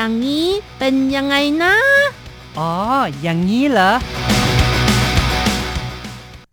อย่างนี้เป็นยังไงนะ อ๋อ อย่างนี้เหรอ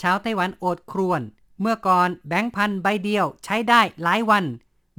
ชาวไต้หวันโอดครวน เมื่อก่อนแบงค์พันใบเดียวใช้ได้หลายวัน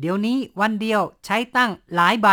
เดี๋ยวนี้วันเดียวใช้ตั้งหลายใบ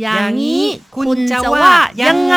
อย่างนี้คุณจะว่ายังไง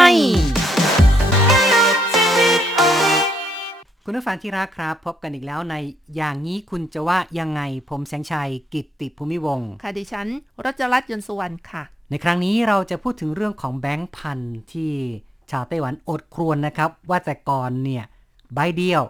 คุณผู้ฟังที่รักครับ พบกันอีกแล้วในอย่างนี้คุณจะว่ายังไงผมแสงชัยกิตติภูมิวงศ์ค่ะดิฉันรัชรัตน์ยนต์สุวรรณค่ะ ในครั้งนี้เราจะพูดถึงเรื่องของแบงค์พันที่ชาวไต้หวันอดครวญนะครับ ว่าแต่ก่อนเนี่ยใบเดียว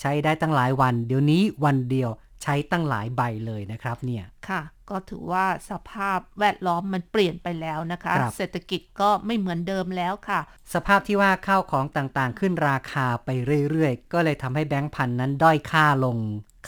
ใช้ได้ตั้งหลายวัน เดี๋ยวนี้วันเดียวใช้ตั้งหลายใบเลยนะครับเนี่ยค่ะ ก็ถือว่าสภาพแวดล้อมมันเปลี่ยนไปแล้วนะคะครับเศรษฐกิจก็ไม่เหมือนเดิมแล้วค่ะ สภาพที่ว่าข้าวของต่างๆ ขึ้นราคาไปเรื่อยๆ ก็เลยทำให้แบงค์พันนั้นด้อยค่าลง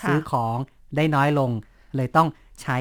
ค่ะซื้อของได้น้อยลง เลยต้องใช้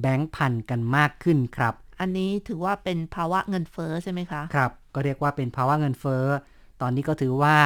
แบงค์พันกันมากขึ้นครับ อันนี้ถือว่าเป็นภาวะเงินเฟ้อใช่ไหมคะ ครับ ก็เรียกว่าเป็นภาวะเงินเฟ้อ ตอนนี้ก็ถือว่า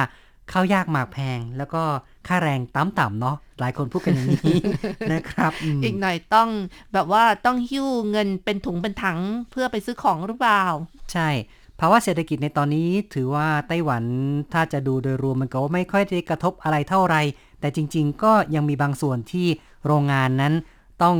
ข้าวยากหมากแพง แล้วก็ค่าแรงต่ำๆเนาะหลายคนพูดกันอย่างนี้นะครับมอีกหน่อยต้องแบบว่าต้องหิ้วเงินเป็นถุงเป็นถังเพื่อไปซื้อของหรือเปล่า ใช่ภาวะเศรษฐกิจในตอนนี้ถือว่าไต้หวันถ้าจะดูโดยรวมมันก็ไม่ค่อยได้กระทบอะไรเท่าไหรแต่จริง ๆ ก็ยังมีบางส่วนที่โรงงานนั้น ต้อง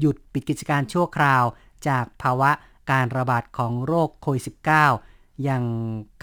หยุดปิดกิจการชั่วคราว จากภาวะการระบาดของโรคโควิด -19 อย่าง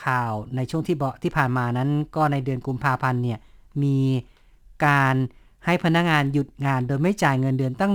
ข่าวในช่วงที่เบาที่ผ่านมานั้น ก็ในเดือนกุมภาพันธ์เนี่ยมีการให้พนักงานหยุดงานโดยไม่จ่ายเงินเดือนตั้ง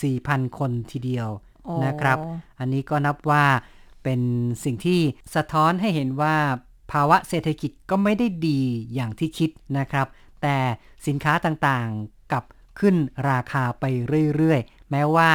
14,000 คนทีเดียวอ๋อนะครับ อันนี้ก็นับว่าเป็นสิ่งที่สะท้อนให้เห็นว่าภาวะเศรษฐกิจก็ไม่ได้ดีอย่างที่คิดนะครับ แต่สินค้าต่างๆกลับขึ้นราคาไปเรื่อยๆ แม้ว่า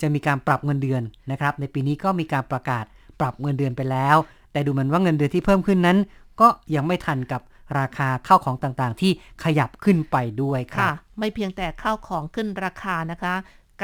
จะมีการปรับเงินเดือนนะครับ ในปีนี้ก็มีการประกาศปรับเงินเดือนไปแล้ว แต่ดูเหมือนว่าเงินเดือนที่เพิ่มขึ้นนั้น ก็ยังไม่ทันกับราคาข้าวของต่างๆ ที่ขยับขึ้นไปด้วยครัค่ะบไม่เพียงแต่ข้าวของขึ้นราคานะคะ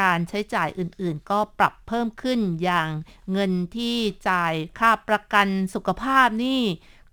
การใช้จ่ายอื่นๆ ก็ปรับเพิ่มขึ้นอย่างเงินที่จ่ายค่าประกันสุขภาพนี่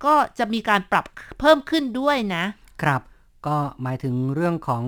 ก็จะมีการปรับเพิ่มขึ้นด้วยนะ ครับ ก็หมายถึงเรื่องของ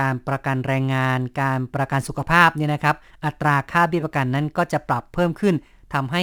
การประกันแรงงาน การประกันสุขภาพเนี่ยนะครับ อัตราค่าเบี้ยประกันนั้นก็จะปรับเพิ่มขึ้นทำให้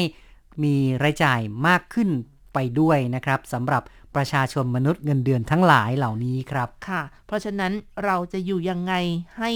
มีรายจ่ายมากขึ้นไปด้วยนะครับสำหรับประชาชนมนุษย์เงินเดือนทั้งหลายเหล่านี้ครับค่ะ เพราะฉะนั้นเราจะอยู่ยังไงให้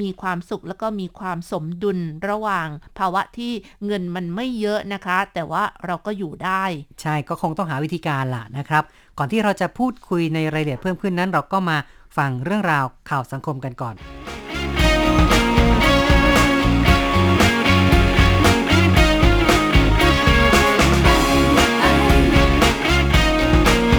มีความสุขแล้วก็มีความสมดุลระหว่างภาวะที่เงินมันไม่เยอะนะคะ แต่ว่าเราก็อยู่ได้ ใช่ก็คงต้องหาวิธีการล่ะนะครับ ก่อนที่เราจะพูดคุยในรายละเอียดเพิ่มขึ้นนั้น เราก็มาฟังเรื่องราวข่าวสังคมกันก่อน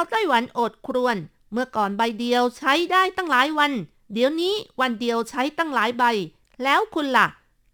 าวไต้หวันอดครวน เมื่อก่อนใบเดียวใช้ได้ตั้งหลายวัน เดี๋ยวนี้วันเดียวใช้ตั้งหลายใบ แล้วคุณล่ะ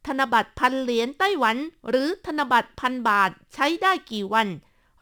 ธนบัตรพันเหรียญไต้หวัน หรือธนบัตรพันบาทใช้ได้กี่วัน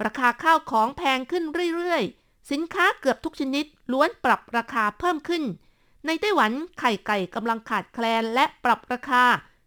ราคาข้าวของแพงขึ้นเรื่อยๆ สินค้าเกือบทุกชนิดล้วนปรับราคาเพิ่มขึ้น ในไต้หวันไข่ไก่กำลังขาดแคลนและปรับราคา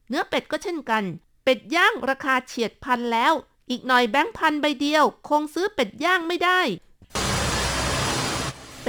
เนื้อเป็ดก็เช่นกัน เป็ดย่างราคาเฉียดพันแล้ว อีกหน่อยแบงค์พันใบเดียว คงซื้อเป็ดย่างไม่ได้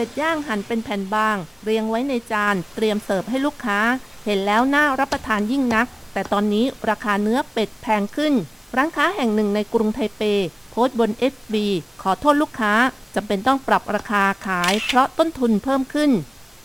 เป็ดย่างหั่นเป็นแผ่นบาง เรียงไว้ในจาน เตรียมเสิร์ฟให้ลูกค้า เห็นแล้วน่ารับประทานยิ่งนัก แต่ตอนนี้ราคาเนื้อเป็ดแพงขึ้น ร้านค้าแห่งหนึ่งในกรุงไทเป โพสต์บน FB ขอโทษลูกค้าจำเป็นต้องปรับราคาขาย เพราะต้นทุนเพิ่มขึ้น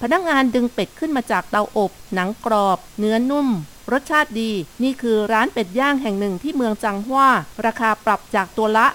พนักงานดึงเป็ดขึ้นมาจากเตาอบ หนังกรอบ เนื้อนุ่มรสชาติดี นี่คือร้านเป็ดย่างแห่งหนึ่งที่เมืองจังหว้า ราคาปรับจากตัวละ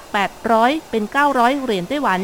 800 เป็น 900 เหรียญไต้หวัน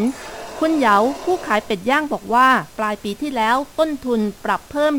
คุณเหยาผู้ขายเป็ดย่างบอกว่า ปลายปีที่แล้วต้นทุนปรับเพิ่ม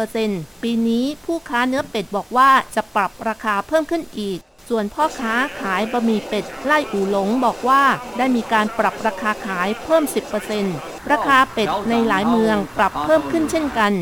25%ปีนี้ผู้ค้าเนื้อเป็ดบอกว่าจะปรับราคาเพิ่มขึ้นอีก ส่วนพ่อค้าขายบะหมี่เป็ดไล่อูหลงบอกว่า ได้มีการปรับราคาขายเพิ่ม 10%ราคาเป็ดในหลายเมืองปรับเพิ่มขึ้นเช่นกัน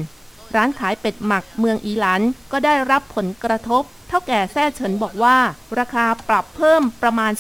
ร้านขายเป็ดหมักเมืองอีหลันก็ได้รับผลกระทบ เท่าแก่แซ่เฉินบอกว่า ราคาปรับเพิ่มประมาณ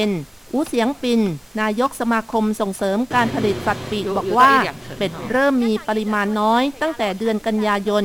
10% อูเสียงปิน นายกสมาคมส่งเสริมการผลิตสัตว์ปีกบอกว่า เป็ดเริ่มมีปริมาณน้อย ตั้งแต่เดือนกันยายน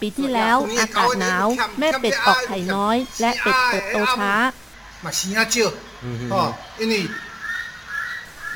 ปีที่แล้วอากาศหนาว แม่เป็ดออกไข่น้อย และเป็ดเติบโตช้า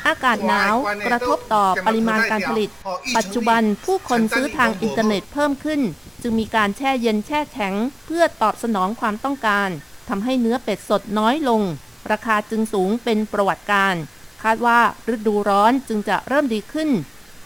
อากาศหนาวกระทบต่อปริมาณการผลิต ปัจจุบันผู้คนซื้อทางอินเทอร์เน็ตเพิ่มขึ้น จึงมีการแช่เย็นแช่แข็ง เพื่อตอบสนองความต้องการทำให้เนื้อเป็ดสดน้อยลง ราคาจึงสูงเป็นประวัติการณ์ คาดว่าฤดูร้อนจึงจะเริ่มดีขึ้น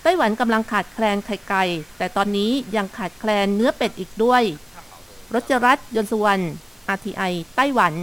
ไต้หวันกำลังขาดแคลนไข่ไก่ แต่ตอนนี้ยังขาดแคลนเนื้อเป็ดอีกด้วย รจรัตน์ยนสุวรรณ RTI ไต้หวัน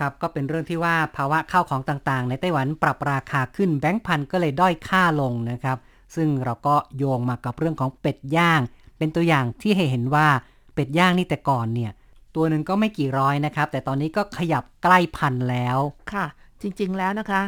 ครับก็เป็นเรื่องที่ว่าภาวะข้าวของต่างๆ ในไต้หวันปรับราคาขึ้นแบงค์พันก็เลยด้อยค่าลงนะครับ ซึ่งเราก็โยงมากับเรื่องของเป็ดย่าง เป็นตัวอย่างที่ให้เห็นว่าเป็ดย่างนี่แต่ก่อนเนี่ยตัวหนึ่งก็ไม่กี่ร้อยนะครับ แต่ตอนนี้ก็ขยับใกล้พันแล้วค่ะ จริงๆแล้วนะคะ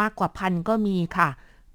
มากกว่าพันก็มีค่ะ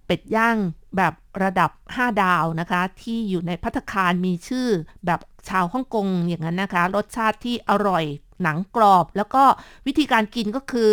เป็ดย่างแบบระดับ 5 ดาวนะคะ ที่อยู่ในพัตคารมีชื่อแบบชาวฮ่องกงอย่างนั้นนะคะ รสชาติที่อร่อย หนังกรอบ แล้วก็วิธีการกินก็คือ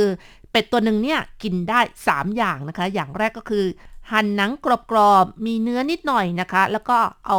เป็ดตัวหนึ่งเนี่ยกินได้ 3 อย่างนะคะ อย่างแรกก็คือ หั่นหนังกรอบๆมีเนื้อนิดหน่อยนะคะ แล้วก็เอา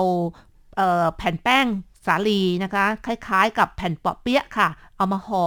เอ่อแผ่นแป้งสาลีนะคะ คล้ายๆ กับแผ่นเปาะเปี๊ยะค่ะ เอามาห่อ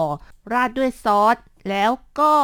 ราดด้วยซอส แล้วก็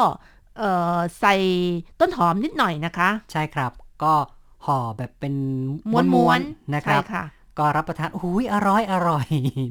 เอ่อใส่ต้นหอมนิดหน่อยนะคะ ใช่ครับก็ห่อแบบเป็นม้ม้ววนนๆๆนะครับใช่ค่ะก็รับประทานอุ้ยอร่อยอร่อย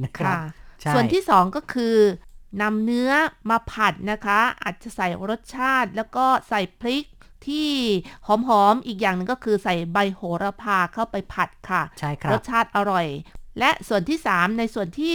นะครับค่ะใช่ส่วนที่สองก็คือ นำเนื้อมาผัดนะคะ อาจจะใส่รสชาติแล้วก็ใส่พริกที่หอมๆ อีกอย่างหนึ่งก็คือใส่ใบโหระพาเข้าไปผัดค่ะ ใช่ครรับสชาติอร่อย และส่วนที่ 3 ในส่วนที่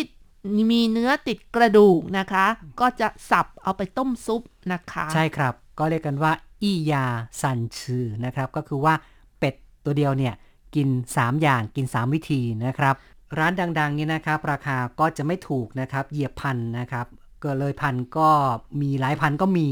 มีเนื้อติดกระดูกนะคะ ก็จะสับเอาไปต้มซุปนะคะ ใช่ครับ ก็เรียกกันว่าอียาซันชือนะครับ ก็คือว่าเป็ดตัวเดียวเนี่ยกิน 3 อย่างกิน 3 วิธีนะครับ ร้านดัง ๆ นี่นะครับ ราคาก็จะไม่ถูกนะครับเหยียบพันนะครับ เกิดเลยพันก็มีหลายพันก็มี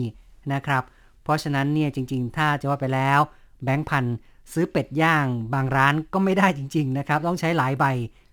นะครับ เพราะฉะนั้นเนี่ยจริง ๆ ถ้าจะว่าไปแล้วแบงค์พันซื้อเป็ดย่างบางร้านก็ไม่ได้จริง ๆ นะครับ ต้องใช้หลายใบ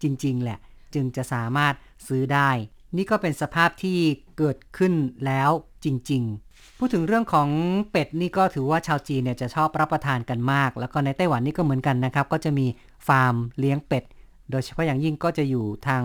จริง ๆ แหละ จึงจะสามารถซื้อได้ นี่ก็เป็นสภาพที่เกิดขึ้นแล้วจริง ๆ พูดถึงเรื่องของเป็ดนี่ก็ถือว่าชาวจีนเนี่ยจะชอบรับประทานกันมาก แล้วก็ในไต้หวันนี่ก็เหมือนกันนะครับ ก็จะมีฟาร์มเลี้ยงเป็ด โดยเฉพาะอย่างยิ่งก็จะอยู่ทาง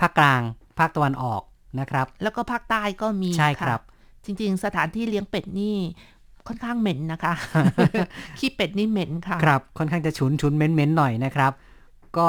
ภาคกลางภาคตะวันออก นะครับ แล้วก็ภาคใต้ก็มีใช่ครับะจริง ๆ สถานที่เลี้ยงเป็ดนี่ค่อนข้างเหม็นนะคะขี้เป็ดนี่เหม็นค่ะครับค่อนข้างจะฉุนฉุนเม้นเม้นๆหน่อยนะครับก็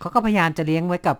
เขาก็พยายามจะเลี้ยงไว้กับ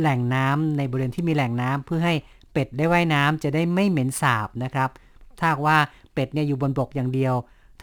แหล่งน้ำในบริเวณที่มีแหล่งน้ำเพื่อให้เป็ดได้ว่ายน้ำจะได้ไม่เหม็นสาบนะครับ ถ้าหากว่าเป็ดเนี่ยอยู่บนบกอย่างเดียว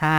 ถ้า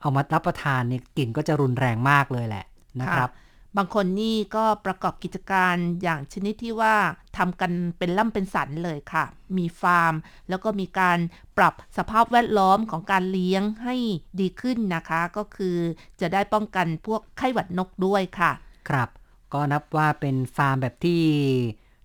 เอามารับประทานเนี่ยกลิ่นก็จะรุนแรงมากเลยแหละนะครับ บางคนนี่ก็ประกอบกิจการอย่างชนิดที่ว่าทำกันเป็นล่ำเป็นสันเลยค่ะ มีฟาร์ม แล้วก็มีการปรับสภาพแวดล้อมของการเลี้ยงให้ดีขึ้นนะคะ ก็คือจะได้ป้องกันพวกไข้หวัดนกด้วยค่ะ ครับ ก็นับว่าเป็นฟาร์มแบบที่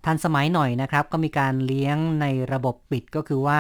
ทันสมัยหน่อยนะครับ ก็มีการเลี้ยงในระบบปิดก็คือว่า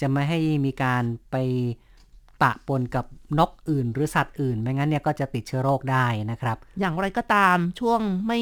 จะไม่ให้มีการไปปะปนกับ นกอื่นหรือสัตว์อื่น ไม่งั้นเนี่ยก็จะติดเชื้อโรคได้นะครับ อย่างไรก็ตามช่วงไม่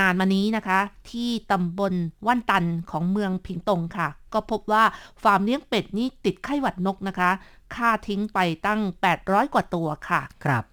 นานมานี้นะคะ ที่ตำบลว่านตันของเมืองพิงตงค่ะ ก็พบว่าฟาร์มเลี้ยงเป็ดนี่ติดไข้หวัดนกนะคะค่าทิ้งไปตั้ง 800 กว่าตัวค่ะ ครับ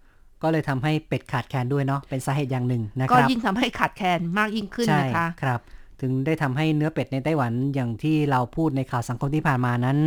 ก็เลยทำให้เป็ดขาดแคลนด้วยเนาะเป็นสาเหตุอย่างหนึ่งนะคก็รับยิ่งทำให้ขาดแคลนมากยิ่งขึ้นใช่นะคะครับ ถึงได้ทำให้เนื้อเป็ดในไต้หวันอย่างที่เราพูดในข่าวสังคมที่ผ่านมานั้น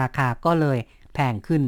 ราคาก็เลยแพงขึ้น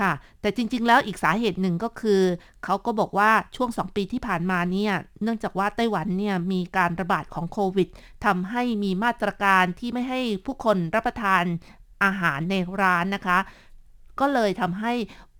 ค่ะ แต่จริง ๆ แล้วอีกสาเหตุหนึ่งก็คือ เขาก็บอกว่าช่วง 2 ปีที่ผ่านมาเนี่ยเนื่องจากว่าไต้หวันเนี่ยมีการระบาดของโควิดทำให้มีมาตรการที่ไม่ให้ผู้คนรับประทานอาหารในร้านนะคะ ก็เลยทำให้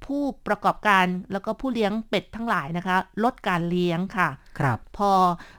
ผู้ประกอบการแล้วก็ผู้เลี้ยงเป็ดทั้งหลายนะคะ ลดการเลี้ยงค่ะ ครับ พอ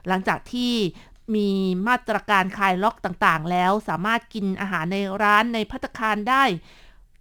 หลังจากที่มีมาตรการคลายล็อกต่างๆ แล้วสามารถกินอาหารในร้านในพัตตาคารได้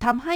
ทำให้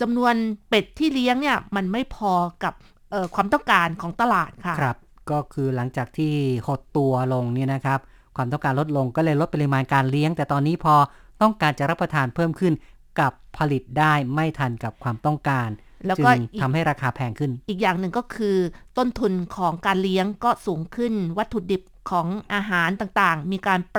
จำนวนเป็ดที่เลี้ยงเนี่ยมันไม่พอกับเอ่อความต้องการของตลาดค่ะครับก็คือหลังจากที่หดตัวลงเนี่ยนะครับ ความต้องการลดลงก็เลยลดปริมาณการเลี้ยง แต่ตอนนี้พอต้องการจะรับประทานเพิ่มขึ้นกับผลิตได้ไม่ทันกับความต้องการ แล้วจึก็งอีกทำให้ราคาแพงขึ้น อีกอย่างหนึ่งก็คือ ต้นทุนของการเลี้ยงก็สูงขึ้น วัตถุดิบของอาหารต่างๆ มีการป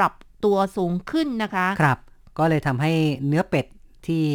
รับตัวสูงขึ้นนะคะ ครับ ก็เลยทำให้เนื้อเป็ดที่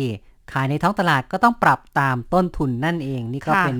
ขายในท้องตลาดก็ต้องปรับตามต้นทุนนั่นเอง นี่ก็ค่ะเป็น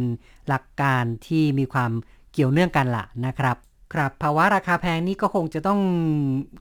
หลักการที่มีความเกี่ยวเนื่องกันล่ะนะครับ ครับภาวะราคาแพงนี่ก็คงจะต้อง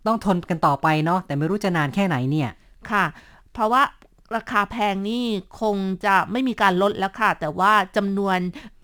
ต้องทนกันต่อไปเนาะแต่ไม่รู้จะนานแค่ไหนเนี่ยค่ะ เพราะว่าราคาแพงนี่คงจะไม่มีการลดแล้วค่ะ แต่ว่าจำนวน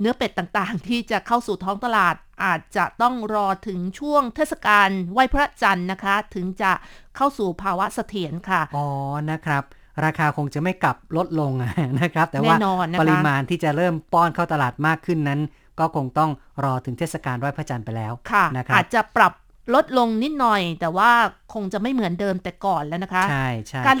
เนื้อเป็ดต่างๆ ที่จะเข้าสู่ท้องตลาดอาจจะต้องรอถึงช่วงเทศกาลไหว้พระจันทร์นะคะ ถึงจะเข้าสู่ภาวะเสถียรค่ะ อ๋อนะครับ ราคาคงจะไม่กลับลดลงนะครับ แต่ว่าแน่นอนนะคะปริมาณที่จะเริ่มป้อนเข้าตลาดมากขึ้นนั้น ก็คงต้องรอถึงเทศกาลไหว้พระจันทร์ไปแล้วค่ะนะครับอาจจะปรับลดลงนิดหน่อย แต่ว่าคงจะไม่เหมือนเดิมแต่ก่อนแล้วนะคะใช่ใช่การเ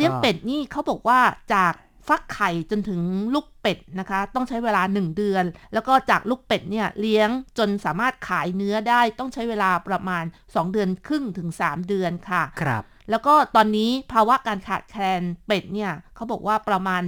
ลี้ยงเป็ดนี่เขาบอกว่าจากฟักไข่จนถึงลูกเป็ดนะคะ ต้องใช้เวลา 1 เดือน แล้วก็จากลูกเป็ดเนี่ยเลี้ยงจนสามารถขายเนื้อได้ต้องใช้เวลาประมาณ 2 เดือนครึ่งถึง 3 เดือนค่ะ ครับ แล้วก็ตอนนี้ภาวะการขาดแคลนเป็ดเนี่ยเขาบอกว่าประมาณ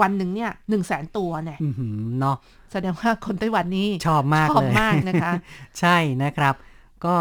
วันหนึ่งเนี่ยหนึ่งแสนตัวเนี่ยอือหือเนาะแสดงว่าคนไต้หวันนี่ชอบมากชอบเลยมากนะคะ ใช่นะครับ ก็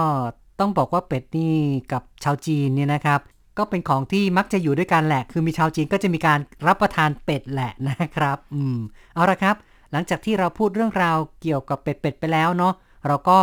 ต้องบอกว่าเป็ดนี่กับชาวจีนเนี่ยนะครับ ก็เป็นของที่มักจะอยู่ด้วยกันแหละ คือมีชาวจีนก็จะมีการรับประทานเป็ดแหละนะครับ อืมเอาละครับ หลังจากที่เราพูดเรื่องราวเกี่ยวกับเป็ดๆไปแล้วเนาะเราก็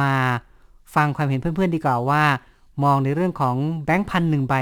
มาฟังความเห็นเพื่อนๆดีกว่าว่า มองในเรื่องของแบงค์พันหนึ่งใบ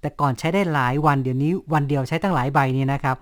แต่ก่อนใช้ได้หลายวันเดี๋ยวนี้วันเดียวใช้ตั้งหลายใบเนี่ยนะครับ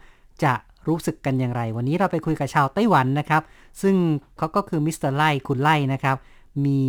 จะรู้สึกกันอย่างไร วันนี้เราไปคุยกับชาวไต้หวันนะครับ ซึ่งเขาก็คือมิสเตอร์ไล่คุณไล่นะครับ มี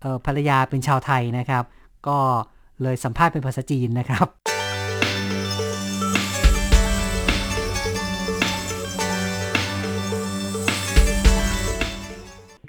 เอ่อภรรยาเป็นชาวไทยนะครับ ก็เลยสัมภาษณ์เป็นภาษาจีนนะครับ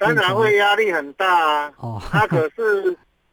当然会压力很大啊。 อ๋อ 他可是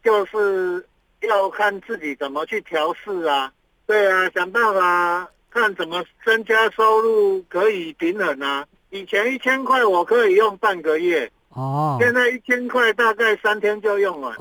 就是要看自己怎么去调试啊。对啊，想办法看怎么增加收入，可以平衡啊。以前一千块我可以用半个月，哦现在一千块大概三天就用完。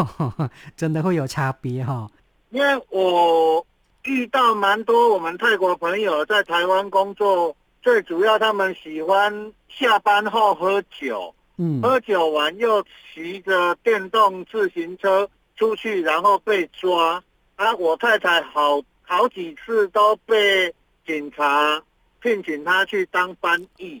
真的会有差别哈、因为我遇到蛮多我们泰国朋友在台湾工作，最主要他们喜欢下班后喝酒。嗯，喝酒完又骑着电动自行车出去，然后被抓。啊，我太太好好几次都被警察聘请她去当翻译，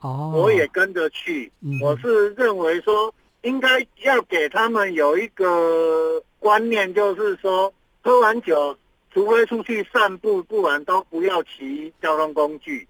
哦，我也跟着去。嗯我是认为说，应该要给他们有一个观念，就是说，喝完酒，除非出去散步，不然都不要骑交通工具。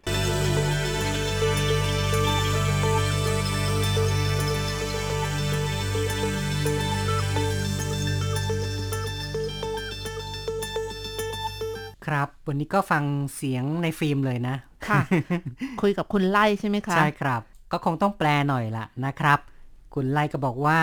ครับ วันนี้ก็ฟังเสียงในฟิล์มเลยนะ ค่ะ คุยกับคุณไล่ใช่ไหมคะ ใช่ครับ ก็คงต้องแปลหน่อยละนะครับ คุณไล่ก็บอกว่า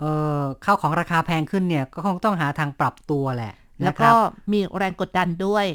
เออข้าวของราคาแพงขึ้นเนี่ย ก็คงต้องหาทางปรับตัวแหละ แล้วนะคก็รับมีแรงกดดันด้วย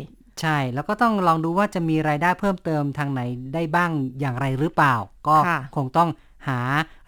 ใช่ แล้วก็ต้องลองดูว่าจะมีรายได้เพิ่มเติมทางไหนได้บ้างอย่างไรหรือเปล่า ก็ค่ะคงต้องหา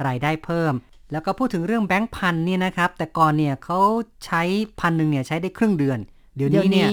รายได้เพิ่ม แล้วก็พูดถึงเรื่องแบงค์พันเนี่ยนะครับ แต่ก่อนเนี่ยเขาใช้พันหนึ่งเนี่ยใช้ได้ครึ่งเดือน เดี๋ยวนี้เนี่ย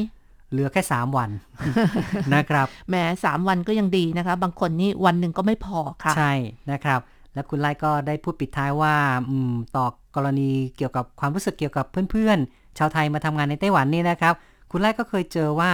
เหลือแค่ 3 วันนะครับแหมสามวันก็ยังดีนะคะ บางคนนี่วันหนึ่งก็ไม่พอค่ะ ใช่นะครับ แล้วคุณไล่ก็ได้พูดปิดท้ายว่าอืมต่อกรณีเกี่ยวกับความรู้สึกเกี่ยวกับเพื่อนๆ ชาวไทยมาทำงานในไต้หวันนี่นะครับ คุณไล่ก็เคยเจอว่า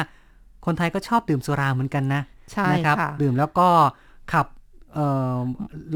คนไทยก็ชอบดื่มสุราเหมือนกันนะใช่นะครับค่ะดื่มแล้วก็ขับเอ่อ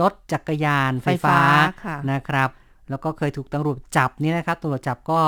รถจักรยานไฟฟ้าไฟฟ้าค่ะนะครับ แล้วก็เคยถูกตำรวจจับนี่นะครับตำรวจจับก็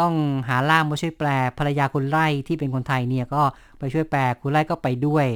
ต้องหาล่ามมาช่วยแปลภรรยาคุณไล่ที่เป็นคนไทยเนี่ยก็ไปช่วยแปลคุณไล่ก็ไปด้วย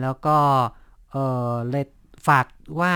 แล้วก็เออเลยฝากว่า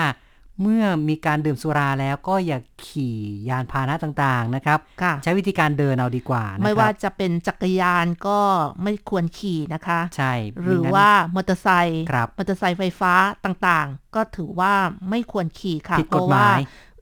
เมื่อมีการดื่มสุราแล้วก็อย่าขี่ยานพาหนะต่างๆนะครับค่ะใช้วิธีการเดินเอาดีกว่านะครับไม่ว่าจะเป็นจักรยานก็ไม่ควรขี่นะคะ ใช่ หรือไม่งั้นว่ามอเตอร์ไซค์ครับมอเตอร์ไซค์ไฟฟ้าต่างๆ ก็ถือว่าไม่ควรขี่ค่ะผิดเพกฎราะหว่ามายเอ่อ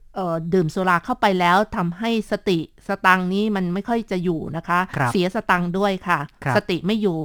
ดื่มสุราเข้าไปแล้วทำให้สติสตังค์นี้มันไม่ค่อยจะอยู่นะคะครับเสียสตังค์ด้วยค่ะครับสติไม่อยู่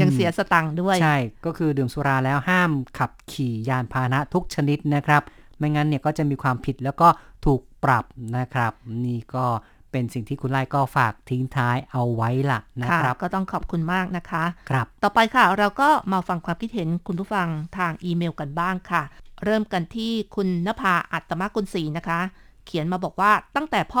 ยังเสียสตังค์ด้วย ใช่ ก็คือดื่มสุราแล้วห้ามขับขี่ยานพาหนะทุกชนิดนะครับ ไม่งั้นเนี่ยก็จะมีความผิดแล้วก็ถูกปรับนะครับ นี่ก็เป็นสิ่งที่คุณไล่ก็ฝากทิ้งท้ายเอาไว้ล่ะนะค่ะครับ ก็ต้องขอบคุณมากนะคะ ครับ ต่อไปค่ะ เราก็มาฟังความคิดเห็นคุณผู้ฟังทางอีเมลกันบ้างค่ะ เริ่มกันที่คุณนภาอัตมกุลศรีนะคะ เขียนมาบอกว่าตั้งแต่พ่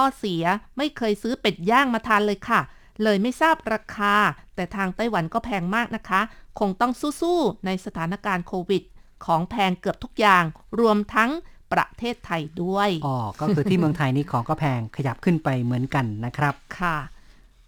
อเสียไม่เคยซื้อเป็ดย่างมาทานเลยค่ะ เลยไม่ทราบราคา แต่ทางไต้หวันก็แพงมากนะคะ คงต้องสู้ๆในสถานการณ์โควิด ของแพงเกือบทุกอย่าง รวมทั้งประเทศไทยด้วย อ๋อ ก็คือที่เมืองไทยนี่ของก็แพงขยับขึ้นไปเหมือนกันนะครับ ค่ะ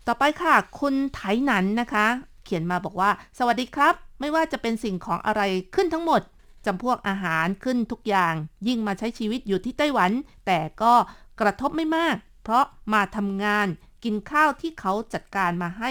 ต่อไปค่ะ คุณไถหนันนะคะ เขียนมาบอกว่า สวัสดีครับ ไม่ว่าจะเป็นสิ่งของอะไรขึ้นทั้งหมด จำพวกอาหารขึ้นทุกอย่าง ยิ่งมาใช้ชีวิตอยู่ที่ไต้หวัน แต่ก็กระทบไม่มาก เพราะมาทำงานกินข้าวที่เขาจัดการมาให้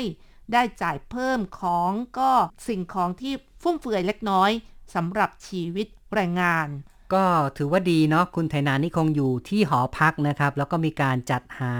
ได้จ่ายเพิ่มของก็สิ่งของที่ฟุ่มเฟือยเล็กน้อยสำหรับชีวิตแรงงาน ก็ถือว่าดีเนาะคุณไถนานี่คงอยู่ที่หอพักนะครับ แล้วก็มีการจัดหา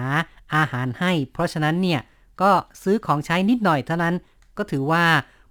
อาหารให้ เพราะฉะนั้นเนี่ยก็ซื้อของใช้นิดหน่อยเท่านั้น ก็ถือว่า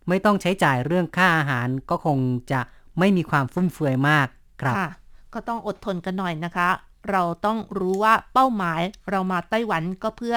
ไม่ต้องใช้จ่ายเรื่องค่าอาหารก็คงจะ ไม่มีความฟุ่มเฟือยมากครับค่ะก็ต้องอดทนกันหน่อยนะคะ เราต้องรู้ว่าเป้าหมายเรามาไต้หวันก็เพื่อ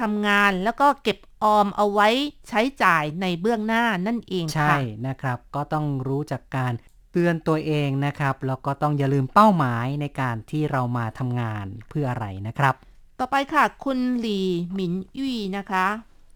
ทำงานแล้วก็เก็บออมเอาไว้ใช้จ่ายในเบื้องหน้านั่นเองใช่ค่ะนะครับ ก็ต้องรู้จักการเตือนตัวเองนะครับ แล้วก็ต้องอย่าลืมเป้าหมายในการที่เรามาทำงานเพื่ออะไรนะครับ ต่อไปค่ะ คุณหลีหมินยี่นะคะ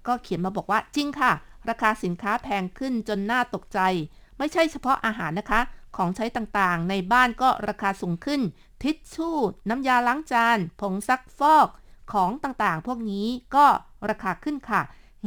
ก็เขียนมาบอกว่าจริงค่ะ ราคาสินค้าแพงขึ้นจนน่าตกใจ ไม่ใช่เฉพาะอาหารนะคะ ของใช้ต่างๆ ในบ้านก็ราคาสูงขึ้น ทิชชู่ น้ำยาล้างจาน ผงซักฟอก ของต่างๆ พวกนี้ก็ราคาขึ้นค่ะ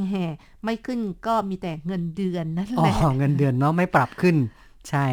แหมไม่ขึ้นก็มีแต่เงินเดือนนั่นอ๋แหอละเงินเดือนเนาะไม่ปรับขึ้น ใช่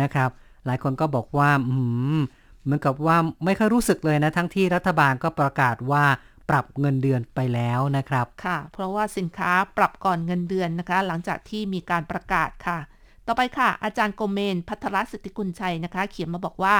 นะครับ หลายคนก็บอกว่าอืมเหมือนกับว่าไม่ค่อยรู้สึกเลยนะ ทั้งที่รัฐบาลก็ประกาศว่าปรับเงินเดือนไปแล้วนะครับ ค่ะ เพราะว่าสินค้าปรับก่อนเงินเดือนนะคะ หลังจากที่มีการประกาศค่ะ ต่อไปค่ะ อาจารย์โกเมน พัทรสิทธิกุลชัยนะคะ เขียนมาบอกว่า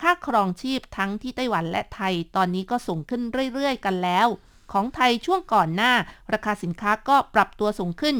ค่าครองชีพทั้งที่ไต้หวันและไทยตอนนี้ก็สูงขึ้นเรื่อยๆ กันแล้ว ของไทยช่วงก่อนหน้า ราคาสินค้าก็ปรับตัวสูงขึ้น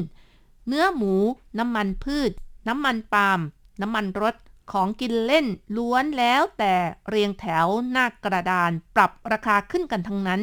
เนื้อหมู น้ำมันพืช น้ำมันปาล์มน้ำมันรถของกินเล่นล้วนแล้วแต่เรียงแถวหน้ากระดานปรับราคาขึ้นกันทั้งนั้น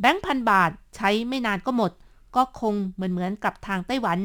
แบงค์พันบาทใช้ไม่นานก็หมด ก็คงเหมือนเหมือนกับทางไต้หวัน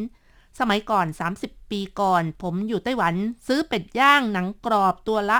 สมัยก่อน 30ปีก่อน ผมอยู่ไต้หวันซื้อเป็ดย่างหนังกรอบตัวละ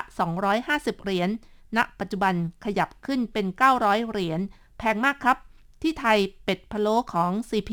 250 เหรียญณปัจจุบันขยับขึ้นเป็น 900 เหรียญแพงมากครับ ที่ไทยเป็ดพะโล้ของ CP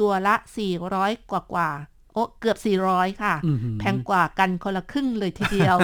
ตัวละ 400 กว่ากว่าๆโอ้เกือบ 400 ค่ะอื้อหือแพงกว่ากันคนละครึ่งเลยทีเดียว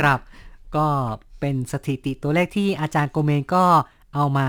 ครับ ก็เป็นสถิติตัวเลขที่อาจารย์โกเมนก็เอามา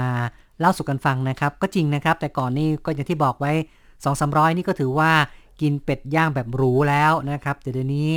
เล่าสู่กันฟังนะครับ ก็จริงนะครับ แต่ก่อนนี่ก็อย่างที่บอกไว้ 2 3 0 0 นี่ก็ถือว่า กินเป็ดย่างแบบหรูแล้วนะครับแต่เดี๋ยวนี้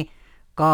ก็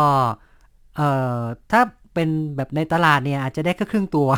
เอ่อถ้าเป็นแบบในตลาดเนี่ยอาจจะได้แค่ครึ่งตัว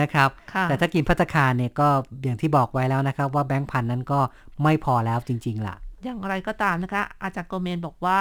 นะครับค่ะแต่ถ้ากินพัตตาคารเนี่ยก็อย่างที่บอกไว้แล้วนะครับ ว่าแบงค์พันนั้นก็ไม่พอแล้วจริง ๆ ล่ะ อย่างไรก็ตามนะคะ อาจารย์โกเมนบอกว่า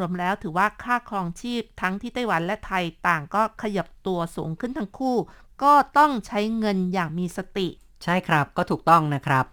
รวมๆแล้วถือว่าค่าครองชีพทั้งที่ไต้หวันและไทยต่างก็ขยับตัวสูงขึ้นทั้งคู่ ก็ต้องใช้เงินอย่างมีสติ ใช่ครับก็ถูกต้องนะครับ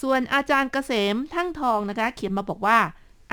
ส่วนอาจารย์เกษมทั้งทองนะคะ เขียนมาบอกว่า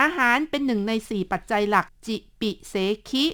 อาหารเป็นหนึ่งในสี่ปัจจัยหลักจิปิเสคิ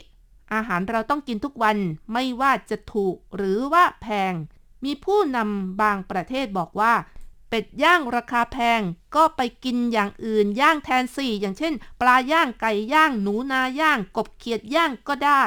อาหารเราต้องกินทุกวันไม่ว่าจะถูกหรือว่าแพง มีผู้นำบางประเทศบอกว่า เป็ดย่างราคาแพงก็ไปกินอย่างอื่นย่างแทนสี่อย่างเช่น ปลาย่างไก่ย่างหนูนาย่าง กบเขียดย่างก็ได้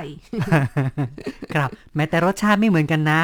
ครับแม้แต่รสชาติไม่เหมือนกันนะ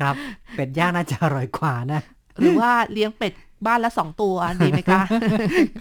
ครับ เป็ดย่างน่าจะอร่อยกว่านะ หรือว่าเลี้ยงเป็ดบ้านละสองตัวดีไหมคะ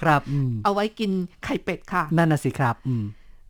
ครับอืมเอาไว้กินไข่เป็ดค่ะ นั่นน่ะสิครับอืม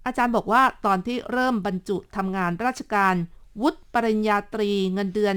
อาจารย์บอกว่าตอนที่เริ่มบรรจุทำงานราชการ วุฒิปริญญาตรีเงินเดือน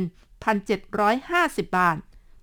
1,750 บาท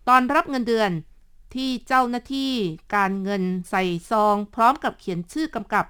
ตอนรับเงินเดือนที่เจ้าหน้าที่การเงินใส่ซอง พร้อมกับเขียนชื่อกำกับ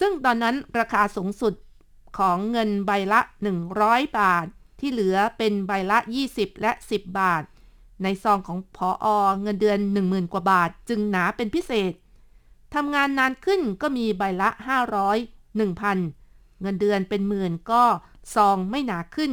ซึ่งตอนนั้นราคาสูงสุดของเงินใบละ 100 บาท ที่เหลือเป็นใบละ 20 และ 10 บาท ในซองของพออเงินเดือน 10,000 กว่าบาทจึงหนาเป็นพิเศษ ทำงานนานขึ้นก็มีใบละ 500 1,000 เงินเดือนเป็นหมื่นก็ซองไม่หนาขึ้น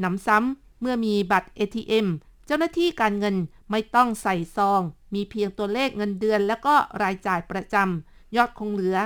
หนำซ้ำเมื่อมีบัตร ATM เจ้าหน้าที่การเงินไม่ต้องใส่ซอง มีเพียงตัวเลขเงินเดือนแล้วก็รายจ่ายประจำยอดคงเหลือ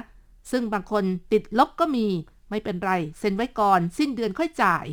ซึ่งบางคนติดลบก็มีไม่เป็นไร เซ็นไว้ก่อน สิ้นเดือนค่อยจ่าย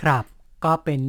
ครับ ก็เป็น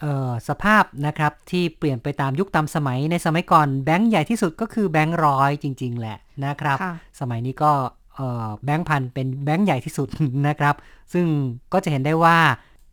เอ่อสภาพนะครับที่เปลี่ยนไปตามยุคตามสมัยในสมัยก่อนแบงค์ใหญ่ที่สุดก็คือแบงค์ร้อยจริง ๆ แหละนะครับค่ะสมัยนี้ก็เอ่อแบงค์พันเป็นแบงค์ใหญ่ที่สุดนะครับ ซึ่งก็จะเห็นได้ว่า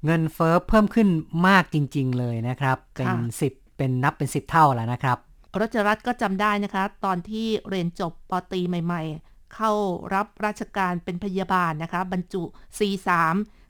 เงินเฟ้อเพิ่มขึ้นมากจริง ๆ เลยนะครับ เป็นค่ะ10 เป็นนับเป็น 10 เท่าแล้วนะครับรจรัตน์ก็จำได้นะคะ ตอนที่เรียนจบปอตรีใหม่ ๆ เข้ารับราชการเป็นพยาบาลนะคะ บรรจุ C3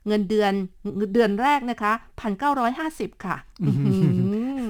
เงินเดือนเดือนแรกนะคะ1,950ค่ะอื้อหือ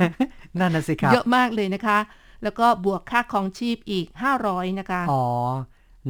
นั่นน่ะสิครับ เยอะมากเลยนะคะ แล้วก็บวกค่าครองชีพอีก500นะคะ อ๋อ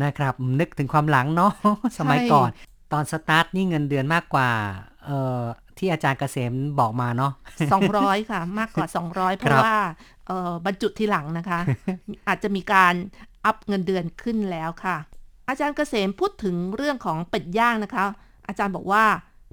นะครับ นึกถึงความหลังเนาะสมัยก่อน ตอนสตาร์ทนี่เงินเดือนมากกว่า เอ่อที่อาจารย์เกษมบอกมาเนาะ200 ค่ะ มากกว่า 200 เพครัราะบว่าเอ่อบรรจุทีหลังนะคะ อาจจะมีการอัพเงินเดือนขึ้นแล้วค่ะ อาจารย์เกษมพูดถึงเรื่องของเป็ดย่างนะคะ อาจารย์บอกว่า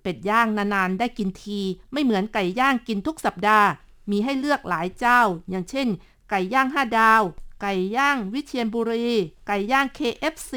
เป็ดย่างนานๆได้กินที ไม่เหมือนไก่ย่างกินทุกสัปดาห์ มีให้เลือกหลายเจ้า อย่างเช่น ไก่ย่าง5ดาว ไก่ย่างวิเชียรบุรี ไก่ย่าง KFC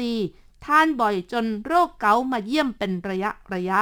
ทานบ่อยจนโรคเกาต์มาเยี่ยมเป็นระยะระยะ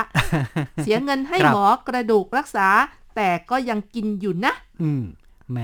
เสียเงินให้ครับหมอกระดูกรักษา แต่ก็ยังกินอยู่นะอืม แหม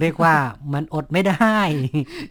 เรียกว่ามันอดไม่ได้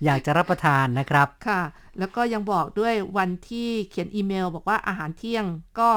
อยากจะรับประทานนะครับค่ะ แล้วก็ยังบอกด้วยวันที่เขียนอีเมล บอกว่าอาหารเที่ยงก็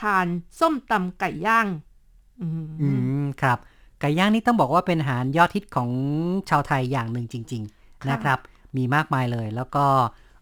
ทานส้มตำไก่ย่างอืมอืมครับ ไก่ย่างนี่ต้องบอกว่าเป็นอาหารยอดฮิตของชาวไทยอย่างหนึ่งจริงๆค่ะนะครับ มีมากมายเลย แล้วก็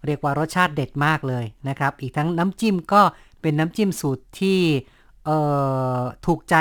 เรียกว่ารสชาติเด็ดมากเลยนะครับ อีกทั้งน้ำจิ้มก็เป็นน้ำจิ้มสูตรที่เอ่อถูกใจ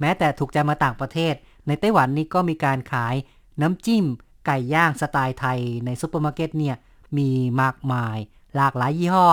แม้แต่ถูกใจมาต่างประเทศ ในไต้หวันนี่ก็มีการขายน้ำจิ้มไก่ย่างสไตล์ไทยในซุปเปอร์มาร์เก็ตเนี่ยมีมากมาย หลากหลายยี่ห้อ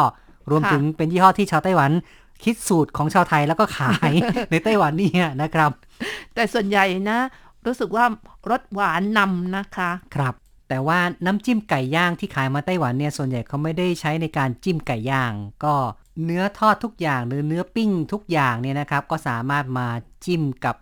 รวมถึงเป็นยี่ห้อที่ชาวไต้หวันคิดสูตรของชาวไทยแล้วก็ขายในไต้หวันนี่นะครับ แต่ส่วนใหญ่นะ รู้สึกว่ารสหวานนำนะคะ ครับ แต่ว่าน้ำจิ้มไก่ย่างที่ขายมาไต้หวันเนี่ยส่วนใหญ่เขาไม่ได้ใช้ในการจิ้มไก่ย่าง ก็เนื้อทอดทุกอย่างหรือเนื้อปิ้งทุกอย่างเนี่ยนะครับ ก็สามารถมาจิ้มกับ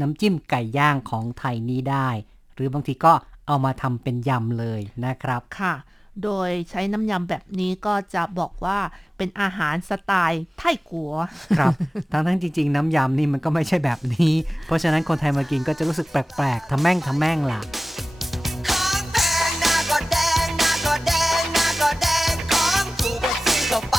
น้ำจิ้มไก่ย่างของไทยนี้ได้ หรือบางทีก็เอามาทำเป็นยำเลยนะครับค่ะโดยใช้น้ำยำแบบนี้ก็จะบอกว่าเป็นอาหารสไตล์ไทยกัว ครับทั้งทั้งๆจริง ๆ น้ำยำนี่มันก็ไม่ใช่แบบนี้ เพราะฉะนั้นคนไทยมากินก็จะรู้สึกแปลกๆทำแม่งทำแม่งล่ะ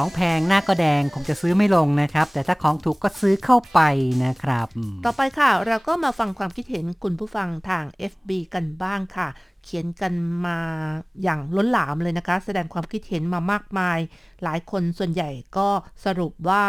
ของแพงหน้าก็แดงคงจะซื้อไม่ลงนะครับ แต่ถ้าของถูกก็ซื้อเข้าไปนะครับอืมต่อไปค่ะ เราก็มาฟังความคิดเห็นคุณผู้ฟังทาง FB กันบ้างค่ะ เขียนกันมาอย่างล้นหลามเลยนะคะ แสดงความคิดเห็นมามากมาย หลายคนส่วนใหญ่ก็สรุปว่า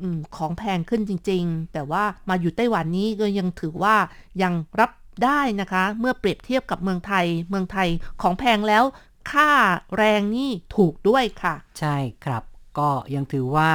อมของแพงขึ้นจริง ๆ แต่ว่ามาอยู่ไต้หวันนี้ก็ยังถือว่ายังรับได้นะคะ เมื่อเปรียบเทียบกับเมืองไทย เมืองไทยของแพงแล้วค่าแรงนี่ถูกด้วยค่ะ ใช่ครับ ก็ยังถือว่า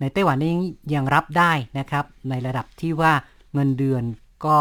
ในไต้หวันนี่ยังรับได้นะครับ ในระดับที่ว่าเงินเดือนก็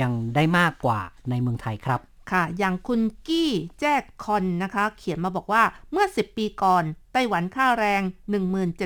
ยังได้มากกว่าในเมืองไทยครับค่ะอย่างคุณกี้แจ้คอนนะคะ เขียนมาบอกว่าเมื่อ 10 ปีก่อน ไต้หวันค่าแรง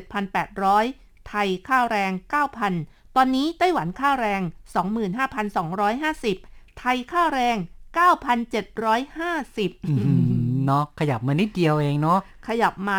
17,800 ไทยค่าแรง 9,000 ตอนนี้ไต้หวันค่าแรง 25,250 ไทยค่าแรง 9,750อืม เนาะขยับมานิดเดียวเองเนาะขยับมา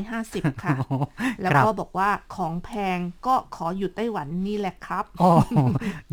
750 ค่ะโอ้โหแล้วครับก็บอกว่าของแพงก็ขออยู่ไต้หวันนี่แหละครับโอ้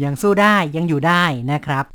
ยังสู้ได้ยังอยู่ได้นะครับ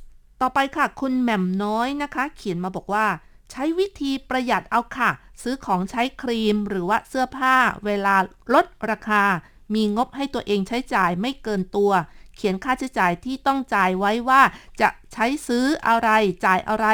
ต่อไปค่ะ คุณแหม่มน้อยนะคะ เขียนมาบอกว่า ใช้วิธีประหยัดเอาค่ะ ซื้อของใช้ครีมหรือว่าเสื้อผ้า เวลาลดราคา มีงบให้ตัวเองใช้จ่ายไม่เกินตัวเขียนค่าใช้จ่ายที่ต้องจ่ายไว้ว่า จะใช้ซื้ออะไรจ่ายอะไร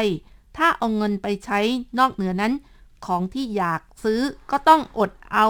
ถ้าเอาเงินไปใช้นอกเหนือนั้น ของที่อยากซื้อก็ต้องอดเอา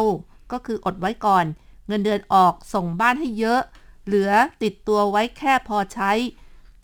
ก็คืออดไว้ก่อน เงินเดือนออกส่งบ้านให้เยอะ เหลือติดตัวไว้แค่พอใช้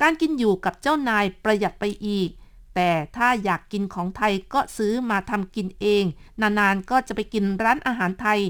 การกินอยู่กับเจ้านายประหยัดไปอีก แต่ถ้าอยากกินของไทยก็ซื้อมาทำกินเอง นานๆก็จะไปกินร้านอาหารไทย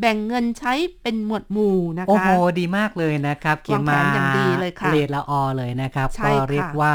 แบ่งเงินใช้เป็นหมวดหมู่นะคะ โอ้โห ดีมากเลยนะครับ เขียนมาวางแผนอย่างดีเลยค่ะเลดละออเลยนะครับใช่ก็ค่ะเรียกว่า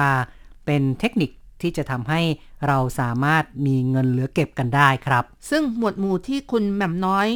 เป็นเทคนิค ที่จะทำให้เราสามารถมีเงินเหลือเก็บกันได้ครับ ซึ่งหมวดหมู่ที่คุณแหม่มน้อย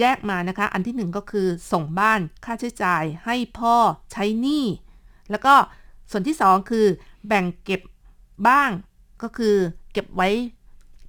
แยกมานะคะ อันที่หนึ่งก็คือส่งบ้านค่าใช้จ่ายให้พ่อใช้หนี้ แล้วก็ส่วนที่สองคือ แบ่งเก็บบ้างก็คือเก็บไว้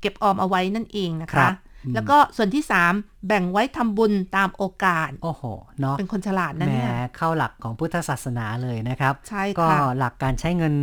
เก็บออมเอาไว้นั่นเองนะครัคะบอืมแล้วก็ส่วนที่3แบ่งไว้ทำบุญตามโอกาส โอ้โห เนาะเป็นคนฉลาดนะแหมเนี่ย เข้าหลักของพุทธศาสนาเลยนะครับ ใช่ก็ค่ะหลักการใช้เงิน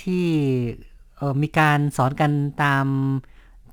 ที่เอ่อ มีการสอนกันตาม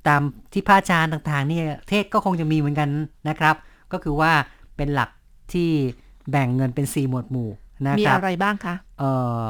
ตามที่พระอาจารย์ต่างๆเนี่ยเทศก็คงจะมีเหมือนกันนะครับ ก็คือว่าเป็นหลักที่แบ่งเงินเป็น 4 หมวดหมู่นะมีครับอะไรบ้างคะเอ่อ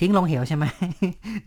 ทิ้งลงเหวใช่ไหม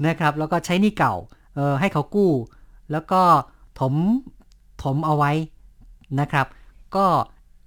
นะครับ แล้วก็ใช้หนี้เก่าเออให้เขากู้ แล้วก็ถมถมเอาไว้นะครับ ก็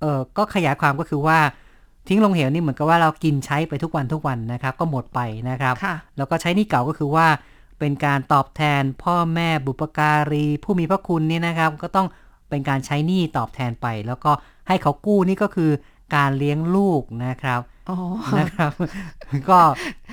เออก็ขยายความก็คือว่าทิ้งลงเหวนี่เหมือนกับว่าเรากินใช้ไปทุกวันทุกวันนะครับ ก็หมดไปนะครับค่ะแล้วก็ใช้หนี้เก่าก็คือว่า เป็นการตอบแทนพ่อแม่บุปการี ผู้มีพระคุณนี่นะครับ ก็ต้องเป็นการใช้หนี้ตอบแทนไป แล้วก็ให้เขากู้นี่ก็คือการเลี้ยงลูกนะครับอ๋อนะครับ ก็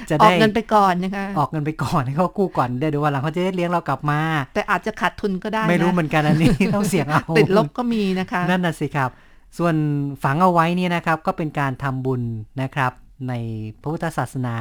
จะออได้กเงินไปก่อนนะคะออกเงินไปก่อนให้เขากู้ก่อนเดี๋ยวดูวันหลังเขาจะได้เลี้ยงเรากลับมา แต่อาจจะขาดทุนก็ได้นะไม่รู้เหมือนกันอันนี้ต้องเสี่ยงเอาติดลบก็มีนะคะ นั่นน่ะสิครับ ส่วนฝังเอาไว้เนี่ยนะครับ ก็เป็นการทำบุญนะครับ ในพระพุทธศาสนา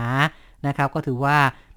นะครับ ก็ถือว่า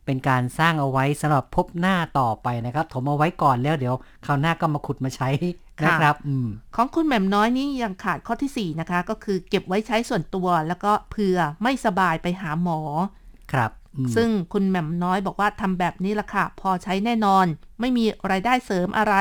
เป็นการสร้างเอาไว้สำหรับพบหน้าต่อไปนะครับ ถมเอาไว้ก่อนแล้วเดี๋ยวคราวหน้าก็มาขุดมาใช้นะครับอืมของคุณแหม่มน้อยนี่ยังขาดข้อที่ 4 นะคะ ก็คือเก็บไว้ใช้ส่วนตัว แล้วก็เผื่อไม่สบายไปหาหมอ ครับอืมซึ่งคุณแหม่มน้อยบอกว่าทำแบบนี้ละค่ะ พอใช้แน่นอน ไม่มีรายได้เสริมอะไร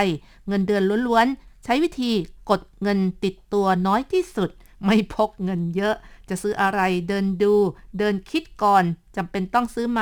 เงินเดือนล้วนๆ ใช้วิธีกดเงินติดตัวน้อยที่สุด ไม่พกเงินเยอะ จะซื้ออะไรเดินดู เดินคิดก่อนจำเป็นต้องซื้อไหม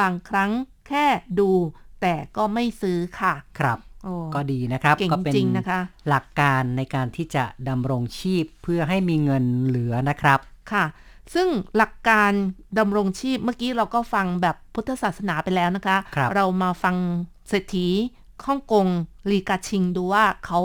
บางครั้งแค่ดู แต่ก็ไม่ซื้อค่ะ ครับโอ้ก็ดีนะครับเก่งก็เป็นจริงนะคะหลักการในการที่จะดำรงชีพเพื่อให้มีเงินเหลือนะครับค่ะ ซึ่งหลักการดำรงชีพเมื่อกี้เราก็ฟังแบบพุทธศาสนาไปแล้วนะคะครับเรามาฟังเศรษฐี ฮ่องกงลีกาชิงดูว่าเขา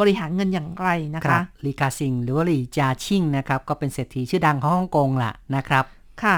บริหารเงินอย่างไรนะครัคะบลีกาซิง หรือว่าลีจาชิงนะครับก็เป็นเศรษฐีชื่อดังของฮ่องกงล่ะนะครับค่ะ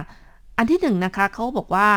อันที่หนึ่งนะคะเขาบอกว่า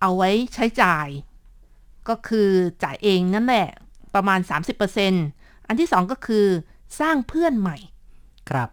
เอาไว้ใช้จ่าย ก็คือจ่ายเองนั่นแหละประมาณ 30%อันที่สองก็คือสร้างเพื่อนใหม่ ครับ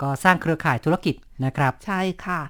ก็สร้างเครือข่ายธุรกิจนะครับ ใช่ค่ะ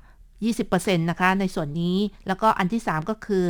20%นะคะในส่วนนี้แล้วก็อันที่ 3 ก็คือ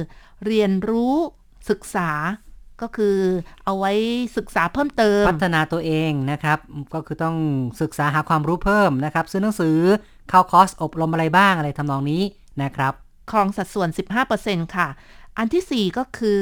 เรียนรู้ศึกษา ก็คือเอาไว้ศึกษาเพิ่มเติม พัฒนาตัวเองนะครับ ก็คือต้องศึกษาหาความรู้เพิ่มนะครับ ซื้อหนังสือเข้าคอร์สอบรมอะไรบ้างอะไรทำนองนี้นะครับครองสัดส่วน 15%ค่ะ อันทีสี่4 ก็คือ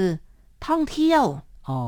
ท่องเที่ยวอ๋อ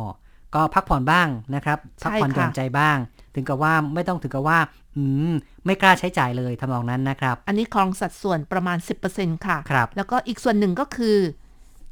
ก็พักผ่อนบ้างนะครับใช่พัผ่อนหย่อนค่ะใจบ้าง ถึงกับว่าไม่ต้องถึงกับว่า อืม ไม่กล้าใช้จ่ายเลยทำนองนั้นนะครับ อันนี้ครองสัดส่วนประมาณ 10%ค่ะครับแล้วก็อีกส่วนหนึ่งก็คือ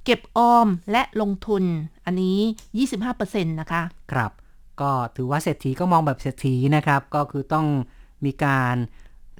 เก็บออมและลงทุนอันนี้ 25%นะคะ ครับ ก็ถือว่าเศรษฐีก็มองแบบเศรษฐีนะครับ ก็คือต้องมีการ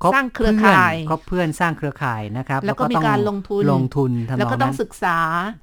คบสร้างเครือข่ายเพื่อนคบเพื่อนสร้างเครือข่ายนะครับ แล้วก็มีการลงทุนลงทุนทำนองนั้นแล้วก็ต้องศึกษา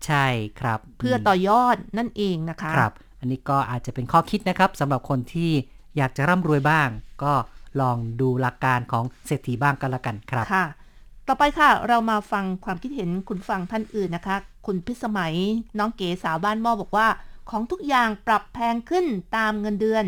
ใช่ครับ เพื่อต่อยอดนั่นเองนะคะครับ อันนี้ก็อาจจะเป็นข้อคิดนะครับสำหรับคนที่อยากจะร่ำรวยบ้าง ก็ลองดูหลักการของเศรษฐีบ้างกันละกันครับค่ะ ต่อไปค่ะ เรามาฟังความคิดเห็นคุณฟังท่านอื่นนะคะ คุณพิสมัยน้องเก๋สาวบ้านหม้อบอกว่า ของทุกอย่างปรับแพงขึ้นตามเงินเดือน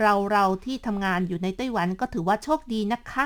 เราเราที่ทำงานอยู่ในไต้หวันก็ถือว่าโชคดีนะคะ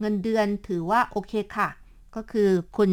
เงินเดือนถือว่าโอเคค่ะ ก็คือคุณ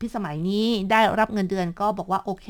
พิสมัยนี้ได้รับเงินเดือนก็บอกว่าโอเค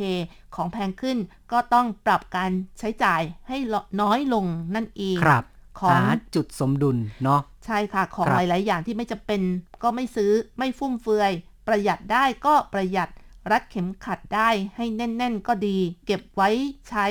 ของแพงขึ้นก็ต้องปรับการใช้จ่ายให้น้อยลงนั่นเองครับ ของหาจุดสมดุลเนาะใช่ค่ะของครับหลาย ๆ อย่างที่ไม่จำเป็นก็ไม่ซื้อไม่ฟุ่มเฟือย ประหยัดได้ก็ประหยัดรัดเข็มขัดได้ให้แน่น ๆ ก็ดี เก็บไว้ใช้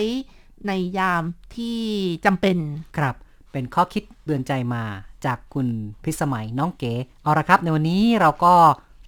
ในยามที่จำเป็น ครับ เป็นข้อคิดเตือนใจมาจากคุณพิสมัยน้องเก๋เอาละครับ ในวันนี้เราก็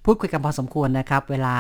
พูดคุยกันพอสมควรนะครับ เวลา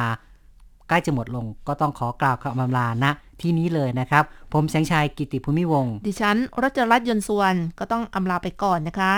ใกล้จะหมดลงก็ต้องขอกล่าวคำอำลาณ ที่นี้เลยนะครับ ผมแสงชัยกิติภูมิวงศ์ดิฉันรัชรัตน์ยนต์สุวรรณก็ต้องอำลาไปก่อนนะคะ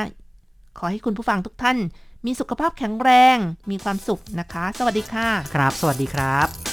ขอให้คุณผู้ฟังทุกท่าน มีสุขภาพแข็งแรง มีความสุขนะคะ สวัสดีค่ะ ครับ สวัสดีครับใส่จะ